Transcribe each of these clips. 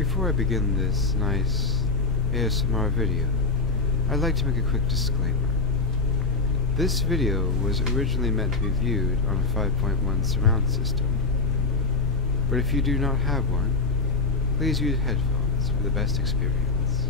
Before I begin this nice ASMR video, I'd like to make a quick disclaimer. This video was originally meant to be viewed on a 5.1 surround system, but if you do not have one, please use headphones for the best experience.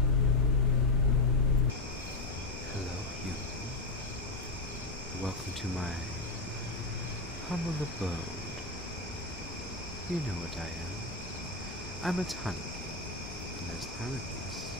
Hello, human. Welcome to my humble abode. You know what I am. I'm a Tanuki, and as Tanukis,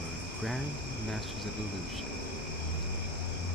we're grand masters of illusion.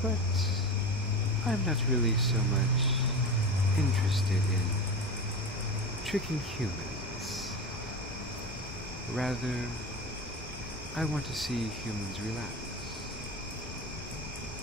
But I'm not really so much interested in tricking humans. Rather, I want to see humans relax.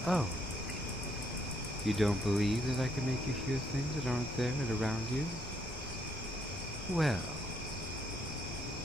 Oh, you don't believe that I can make you hear things that aren't there and around you? Well,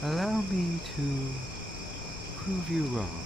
allow me to prove you wrong.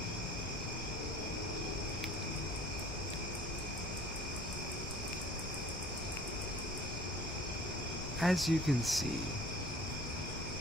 As you can see,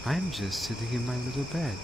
I'm just sitting in my little bed,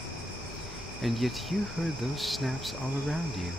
and yet you heard those snaps all around you.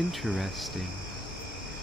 Interesting.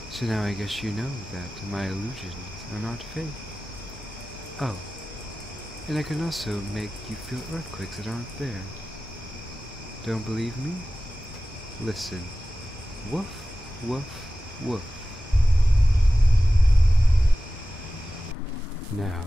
So now I guess you know that my illusions are not fake. Oh, and I can also make you feel earthquakes that aren't there. Don't believe me? Listen. Woof, woof, woof. Now,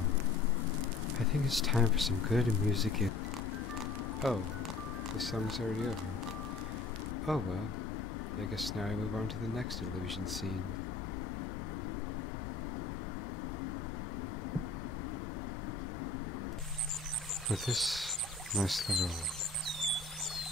I think it's time for some good music in. Oh, the song's already over. Oh well, I guess now I move on to the next illusion scene. With this nice little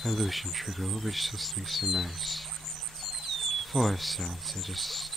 illusion trigger, we'll just listening so nice forest sounds to just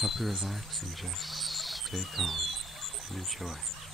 help you relax and just stay calm and enjoy.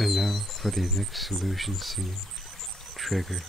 And now for the next solution scene, trigger.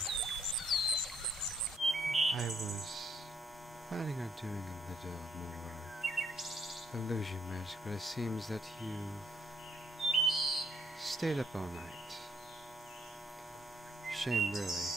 I was planning on doing a little more illusion magic, but it seems that you've stayed up all night. Shame, really,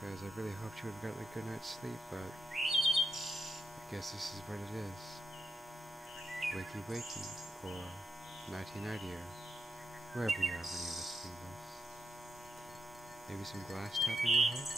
because I really hoped you would have gotten a good night's sleep, but I guess this is what it is. Wakey wakey, or nighty or wherever you are you're listening to this. Maybe some glass tapping will help?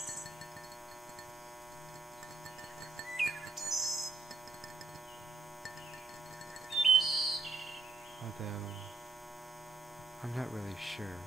Although, I'm not really sure.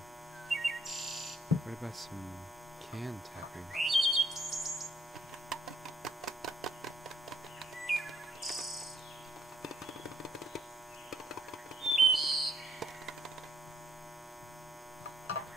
What about some can tapping?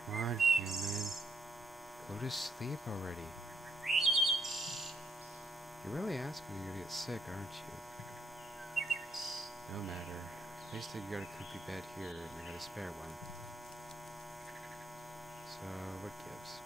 Come on, human. Go to sleep already. You're really asking me to get sick, aren't you? No matter. At least you got a comfy bed here, and I got a spare one. So, what gives?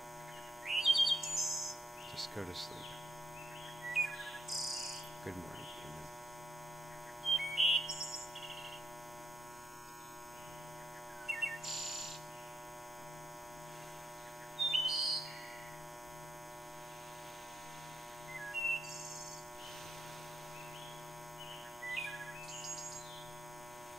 Just go to sleep. Good morning.